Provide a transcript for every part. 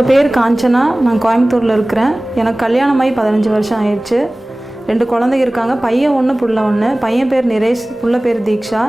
என்னோடய பேர் காஞ்சனா. நான் கோயம்புத்தூரில் இருக்கிறேன். எனக்கு கல்யாணமாகி பதினஞ்சு வருஷம் ஆயிடுச்சு. ரெண்டு குழந்தைங்க இருக்காங்க. பையன் ஒன்று புள்ள ஒன்று பையன் பேர் நிரேஷ் புள்ள பேர் தீக்ஷா.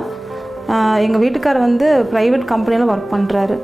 எங்கள் வீட்டுக்கார் வந்து ப்ரைவேட் கம்பெனியில் ஒர்க் பண்ணுறாரு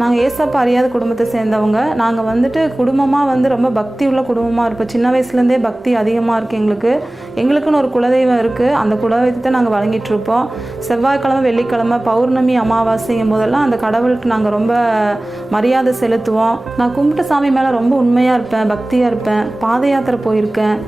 நாங்கள் ஏசப்பா அறியாத குடும்பத்தை சேர்ந்தவங்க. நாங்கள் வந்துட்டு குடும்பமாக வந்து ரொம்ப பக்தி உள்ள குடும்பமாக இருப்போம். சின்ன வயசுலேருந்தே பக்தி அதிகமாக இருக்குது எங்களுக்கு. எங்களுக்குன்னு ஒரு குலதெய்வம் இருக்குது அந்த குலதெய்வத்தை நாங்கள் வழங்கிட்டுருப்போம். செவ்வாய்க்கிழமை வெள்ளிக்கிழமை பௌர்ணமி அமாவாசைங்கும் போதெல்லாம் அந்த கடவுளுக்கு நாங்கள் ரொம்ப மரியாதை செலுத்துவோம். நான் கும்பிட்ட சாமி மேலே ரொம்ப உண்மையாக இருப்பேன் பக்தியாக இருப்பேன். பாத யாத்திரை போயிருக்கேன்.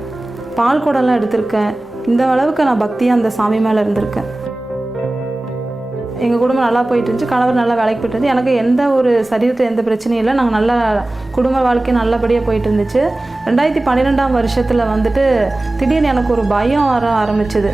பால் குடம்லாம் எடுத்திருக்கேன். இந்த அளவுக்கு நான் பக்தியாக அந்த சாமி மேலே இருந்திருக்கேன். எங்கள் குடும்பம் நல்லா போயிட்டு இருந்துச்சு. கணவர் நல்லா வேலைக்கு போயிட்டு இருந்துச்சு எனக்கு எந்த ஒரு சரீரத்தில் எந்த பிரச்சனையும் இல்லை. நாங்கள் நல்லா குடும்ப வாழ்க்கை நல்லபடியாக போயிட்டு இருந்துச்சு. ரெண்டாயிரத்தி பன்னிரெண்டாம் வருஷத்தில் வந்துட்டு திடீர்னு எனக்கு ஒரு பயம் வர ஆரம்பிச்சது.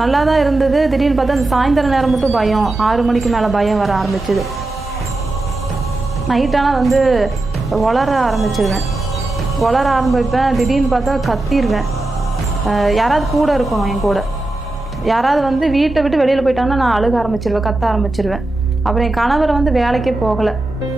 நல்லா தான் இருந்தது. திடீர்னு பார்த்தா அந்த சாயந்தர நேரம் மட்டும் பயம். ஆறு மணிக்கு மேலே பயம் வர ஆரம்பிச்சது. நைட்டானால் வந்து வளர ஆரம்பிச்சிடுவேன் வளர ஆரம்பிப்பேன். திடீர்னு பார்த்தா கத்திடுவேன் யாராவது கூட இருக்கணும் என் கூட. யாராவது வந்து வீட்டை விட்டு வெளியில் போயிட்டாங்கன்னா நான் அழுக ஆரம்பிச்சிருவேன் கத்த ஆரம்பிச்சிருவேன். அப்புறம் என் கணவர் வந்து வேலைக்கே போகலை.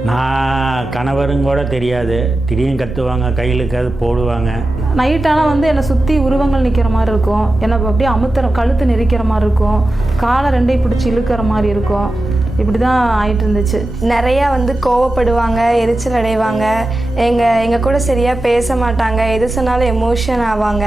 நான் கணவரும் கூட தெரியாது. திடீர்னு கத்துவாங்க கையில் கது போடுவாங்க நைட்டானால் வந்து என்னை சுற்றி உருவங்கள் நிற்கிற மாதிரி இருக்கும். என்னை அப்படியே அமுத்துற கழுத்து நெரிக்கிற மாதிரி இருக்கும். காலை ரெண்டையும் பிடிச்சி இழுக்கிற மாதிரி இருக்கும். இப்படி தான் ஆயிட்டு இருந்துச்சு நிறையா வந்து கோவப்படுவாங்க எரிச்சல் அடைவாங்க. எங்கள் எங்கள் கூட சரியாக பேச மாட்டாங்க. எது சொன்னாலும் எமோஷன் ஆவாங்க.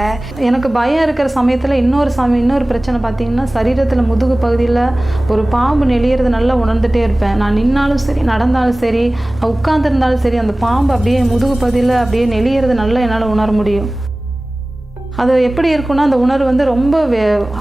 எனக்கு பயம் இருக்கிற சமயத்தில் இன்னொரு சமயம் இன்னொரு பிரச்சனை பார்த்தீங்கன்னா சரீரத்தில் முதுகு பகுதியில் ஒரு பாம்பு நெளியறது நல்லா உணர்ந்துட்டே இருப்பேன். நான் நின்னாலும் சரி நடந்தாலும் சரி உட்காந்துருந்தாலும் சரி அந்த பாம்பு அப்படியே முதுகு பகுதியில் அப்படியே நெளியறது நல்லா என்னால் உணர முடியும். அது எப்படி இருக்கும்னா அந்த உணர்வு வந்து ரொம்ப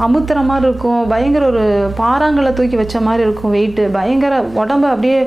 அமுத்துற மாதிரி இருக்கும். பயங்கர ஒரு பாறாங்களை தூக்கி வச்ச மாதிரி இருக்கும் வெயிட்டு பயங்கர உடம்பு அப்படியே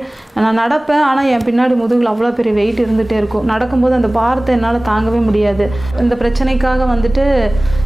நான் நடப்பேன் ஆனால் என் பின்னாடி முதுகில் அவ்வளோ பெரிய வெயிட் இருந்துகிட்டே இருக்கும். நடக்கும்போது அந்த பாரத்தை என்னால் தாங்கவே முடியாது. இந்த பிரச்சனைக்காக வந்துட்டு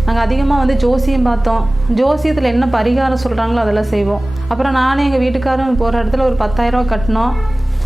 நாங்கள் அதிகமாக வந்து ஜோசியம் பார்த்தோம். ஜோசியத்தில் என்ன பரிகாரம் சொல்கிறாங்களோ அதெல்லாம் செய்வோம். அப்புறம் நானே எங்கள் வீட்டுக்காரரும் போகிற இடத்துல ஒரு பத்தாயிரரூவா கட்டினோம்.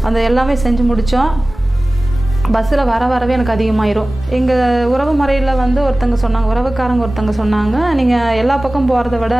அந்த எல்லாமே செஞ்சு முடித்தோம் பஸ்ஸில் வர வரவே எனக்கு அதிகமாயிரும். எங்கள் உறவு முறையில் வந்து ஒருத்தங்க சொன்னாங்க உறவுக்காரங்க ஒருத்தங்க சொன்னாங்க நீங்கள் எல்லா பக்கம் போகிறத விட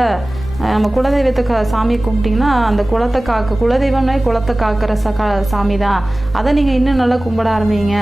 நம்ம குலதெய்வத்தை சாமியை கும்பிட்டிங்கன்னா அந்த குளத்தை காக்க குலதெய்வம்னே குளத்தை காக்கிற ச க சாமி தான். அதை நீங்கள் இன்னும் நல்லா கும்பிட ஆரம்பிங்க.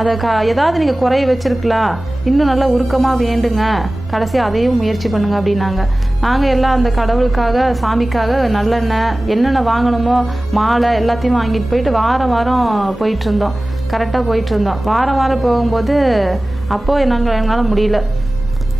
அதை க ஏதாவது நீங்கள் குறைய வச்சுருக்கலாம். இன்னும் நல்லா உருக்கமாக வேண்டுங்க. கடைசியாக அதையும் முயற்சி பண்ணுங்க அப்படின்னாங்க. நாங்கள் எல்லாம் அந்த கடவுளுக்காக சாமிக்காக நல்லெண்ணெய் என்னென்ன வாங்கணுமோ மாலை எல்லாத்தையும் வாங்கிட்டு போயிட்டு வாரம் வாரம் போயிட்டுருந்தோம் கரெக்டாக போயிட்டு இருந்தோம் வாரம் வாரம் போகும்போது அப்போது நாங்கள் எங்களால் முடியல.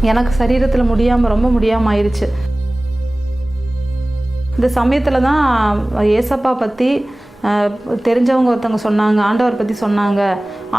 எனக்கு சரீரத்தில் முடியாமல் ரொம்ப முடியாமல் ஆயிடுச்சு இந்த சமயத்தில் தான் ஏசப்பா பற்றி தெரிஞ்சவங்க ஒருத்தவங்க சொன்னாங்க ஆண்டவர் பற்றி சொன்னாங்க.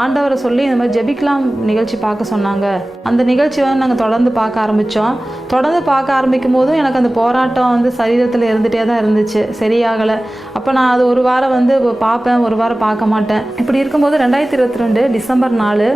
ஆண்டவரை சொல்லி இந்த மாதிரி ஜெபிக்கலாம் நிகழ்ச்சி பார்க்க சொன்னாங்க. அந்த நிகழ்ச்சி வந்து நாங்கள் தொடர்ந்து பார்க்க ஆரம்பித்தோம் தொடர்ந்து பார்க்க ஆரம்பிக்கும் போதும் எனக்கு அந்த போராட்டம் வந்து சரீரத்தில் இருந்துகிட்டே தான் இருந்துச்சு. சரியாகலை. அப்போ நான் அது ஒரு வாரம் வந்து பார்ப்பேன் ஒரு வாரம் பார்க்க மாட்டேன். இப்படி இருக்கும்போது ரெண்டாயிரத்தி இருபத்தி ரெண்டு டிசம்பர் நாலு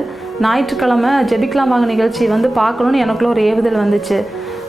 ஞாயிற்றுக்கிழமை ஜெபிக்கலாம் வாங்க நிகழ்ச்சி வந்து பார்க்கணுன்னு எனக்குள்ள ஒரு ஏவுதல் வந்துச்சு.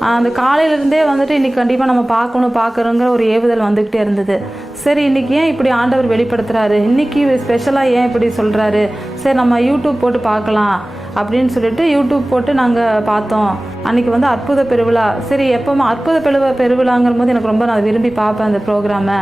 அந்த காலையிலேருந்தே வந்துட்டு இன்றைக்கி கண்டிப்பாக நம்ம பார்க்கணும் பார்க்குறோங்கிற ஒரு ஏவுதல் வந்துக்கிட்டே இருந்தது. சரி இன்றைக்கி ஏன் இப்படி ஆண்டவர் வெளிப்படுத்துகிறாரு இன்றைக்கி ஸ்பெஷலாக ஏன் இப்படி சொல்கிறாரு சரி நம்ம யூடியூப் போட்டு பார்க்கலாம் அப்படின்னு சொல்லிட்டு யூடியூப் போட்டு நாங்கள் பார்த்தோம். அன்றைக்கி வந்து அற்புத பெருவிழா. சரி எப்போவுமே அற்புத பெருவ பெருவிழாங்கிற போது எனக்கு ரொம்ப நான் விரும்பி பார்ப்பேன் அந்த ப்ரோக்ராமை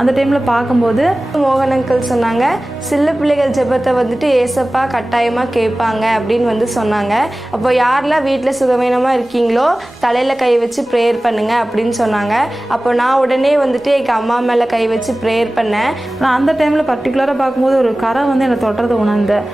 அந்த டைமில் பார்க்கும்போது மோகன் அங்கிள் சொன்னாங்க சில்ல பிள்ளைகள் ஜெபத்தை வந்துட்டு ஏசப்பா கட்டாயமாக கேட்பாங்க அப்படின்னு வந்து சொன்னாங்க. அப்போ யாரெல்லாம் வீட்டில் சுகவீனமாக இருக்கீங்களோ தலையில் கை வச்சு ப்ரேயர் பண்ணுங்க அப்படின்னு சொன்னாங்க. அப்போ நான் உடனே வந்துட்டு எங்கள் அம்மா மேலே கை வச்சு ப்ரேயர் பண்ணேன். நான் அந்த டைமில் பர்டிகுலராக பார்க்கும்போது ஒரு கரை வந்து என்னை தொட்டுறதை உணர்ந்தேன்.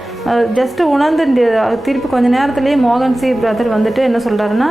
ஜஸ்ட்டு உணர்ந்து திருப்பி கொஞ்ச நேரத்துலேயே மோகன் சி பிரதர் வந்துட்டு என்ன சொல்கிறாருன்னா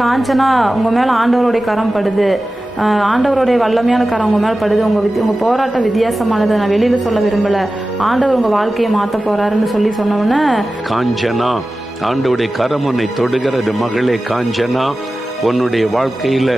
காஞ்சனா உங்கள் மேலே ஆண்டவருடைய கரம் படுது. ஆண்டவருடைய வல்லமையான கரம் உங்கள் மேலே படுது. உங்கள் வித் உங்கள் போராட்டம் வித்தியாசமானது. நான் வெளியில் சொல்ல விரும்பலை. ஆண்டவர் உங்கள் வாழ்க்கையை மாற்ற போகிறாருன்னு சொல்லி சொன்ன காஞ்சனா ஆண்டவுடைய கரம் உன்னை தொடுகிறது. மகளே காஞ்சனா உன்னுடைய வாழ்க்கையில்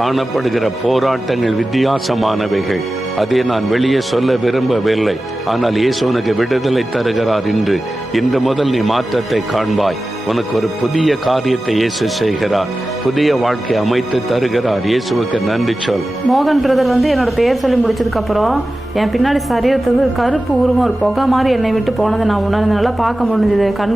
காணப்படுகிற போராட்டங்கள் வித்தியாசமானவைகள். அதை நான் வெளியே சொல்ல விரும்பவில்லை. ஆனால் இயேசு உனக்கு விடுதலை தருகிறார் இன்று. இன்று முதல் நீ மாற்றத்தை காண்பாய். உனக்கு ஒரு புதிய காரியத்தை இயேசு செய்கிறார். புதிய வாழ்க்கை அமைத்து தருகிறார். இயேசுவுக்கு நன்றி சொல். மோகன் பிரதர் வந்து என்னோட பெயர் சொல்லி முடிச்சதுக்கப்புறம் என் பின்னாடி சரீரத்துல இருந்து கருப்பு உருவம் ஒரு புகை மாதிரி என்னை விட்டு போனதை நான் உணர்ந்து பார்க்க முடிஞ்சது. கண்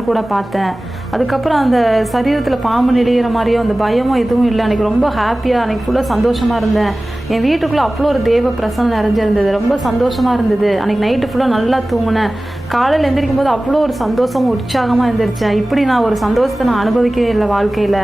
கூட பார்த்தேன். அதுக்கப்புறம் அந்த சரீரத்தில் பாம்பு நெளிகிற மாதிரியோ அந்த பயமோ எதுவும் இல்லை. அன்றைக்கி ரொம்ப ஹாப்பியாக அன்றைக்கி ஃபுல்லாக சந்தோஷமாக இருந்தேன். என் வீட்டுக்குள்ளே அவ்வளோ ஒரு தேவ பிரசன்னம் நிறைஞ்சிருந்தது. ரொம்ப சந்தோஷமாக இருந்தது. அன்றைக்கி நைட்டு ஃபுல்லாக நல்லா தூங்கினேன். காலையில் எந்திரிக்கும் போது அவ்வளோ ஒரு சந்தோஷம் உற்சாகமாக எழுந்திரிச்சேன் இப்படி நான் ஒரு சந்தோஷத்தை நான் அனுபவிக்கவே இல்லை வாழ்க்கையில்.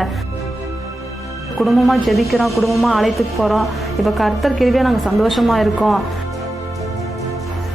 குடும்பமாக ஜெபிக்கிறோம் குடும்பமாக அழைத்துக்கு போகிறோம் இப்போ கர்த்தர் கிருவியாக நாங்கள் சந்தோஷமாக இருக்கோம்.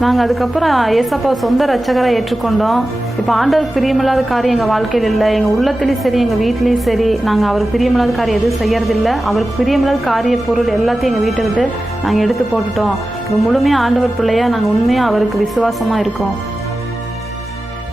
நாங்கள் அதுக்கப்புறம் ஏசப்பா சொந்த ரட்சகராக ஏற்றுக்கொண்டோம். இப்போ ஆண்டவருக்கு பிரியமில்லாத காரியம் எங்கள் வாழ்க்கையில் இல்லை. எங்கள் உள்ளத்துலேயும் சரி எங்கள் வீட்லேயும் சரி நாங்கள் அவருக்கு பிரியமில்லாத காரியம் எதுவும் செய்யறதில்ல. அவருக்கு பிரியமில்லாத காரிய பொருள் எல்லாத்தையும் எங்கள் வீட்டை விட்டு நாங்கள் எடுத்து போட்டுட்டோம். இப்போ முழுமையாக ஆண்டவர் பிள்ளையாக நாங்கள் உண்மையாக அவருக்கு விசுவாசமாக இருக்கோம்.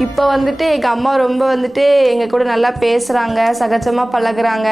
இப்போ வந்துட்டு எங்கள் அம்மா ரொம்ப வந்துட்டு எங்கள் கூட நல்லா பேசுகிறாங்க சகஜமாக பழகுறாங்க.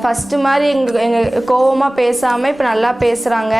ஃபஸ்ட்டு மாதிரி எங்கள் எங்கள் கோவமாக பேசாமல் இப்போ நல்லா பேசுகிறாங்க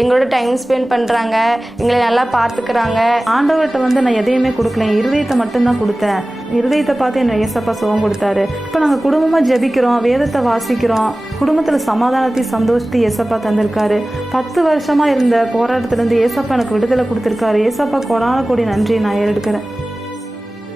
எங்களோட டைம் ஸ்பெண்ட் பண்ணுறாங்க எங்களை நல்லா பார்த்துக்கிறாங்க ஆண்டவர்கிட்ட வந்து நான் எதையுமே கொடுக்கல. இருதயத்தை மட்டும்தான் கொடுத்தேன். இருதயத்தை பார்த்து என்னை ஏசப்பா சுகம் கொடுத்தாரு. இப்போ நாங்கள் குடும்பமாக ஜெபிக்கிறோம் வேதத்தை வாசிக்கிறோம். குடும்பத்தில் சமாதானத்தையும் சந்தோஷத்தையும் ஏசப்பா தந்திருக்காரு. பத்து வருஷமாக இருந்த போராட்டத்துலேருந்து ஏசப்பா எனக்கு விடுதலை கொடுத்துருக்காரு. ஏசப்பா கொடான கோடி நன்றி நான் ஏறெடுக்கிறேன்.